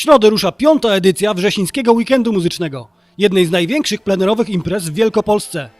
W środę rusza piąta edycja wrzesińskiego weekendu muzycznego, jednej z największych plenerowych imprez w Wielkopolsce.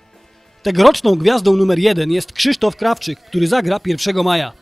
Tegoroczną gwiazdą numer jeden jest Krzysztof Krawczyk, który zagra 1 maja.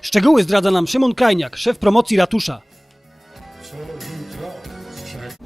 Szczegóły zdradza nam Szymon Krajniak, szef promocji ratusza.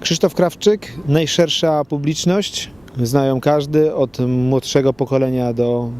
Krzysztof Krawczyk, najszersza publiczność, znają każdy, od młodszego pokolenia do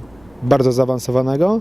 bardzo zaawansowanego.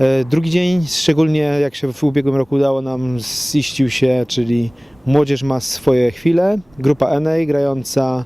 E, Drugi dzień, szczególnie jak się w ubiegłym roku udało nam, ziścił się, czyli młodzież ma swoje chwile, grupa Enej grająca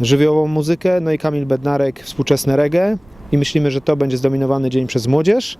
żywiołową muzykę, no i Kamil Bednarek współczesne reggae i myślimy, że to będzie zdominowany dzień przez młodzież,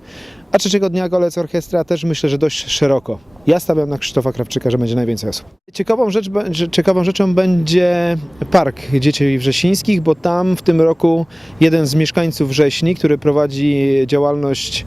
a trzeciego dnia Golec Orkiestra też myślę, że dość szeroko. Ja stawiam na Krzysztofa Krawczyka, że będzie najwięcej osób. Ciekawą, rzecz, ciekawą rzeczą będzie Park Dzieci Wrzesińskich, bo tam w tym roku jeden z mieszkańców Wrześni, który prowadzi działalność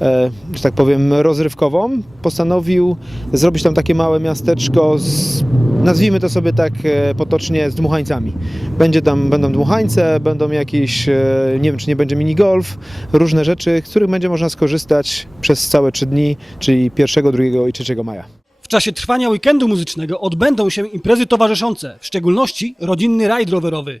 że tak powiem, rozrywkową, postanowił zrobić tam takie małe miasteczko z, nazwijmy to sobie tak e, potocznie, z dmuchańcami. Będzie tam, będą dmuchańce, będą jakieś, e, nie wiem czy nie będzie minigolf, różne rzeczy, z których będzie można skorzystać przez całe trzy dni, czyli 1, 2 i 3 maja. W czasie trwania weekendu muzycznego odbędą się imprezy towarzyszące, w szczególności rodzinny rajd rowerowy.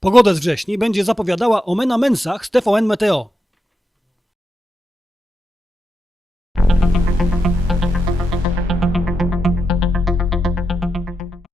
Pogodę z wrześni będzie zapowiadała Omena Mensach z TVN Meteo.